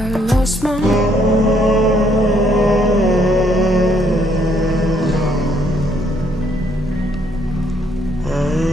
I lost my I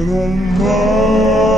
don't mind.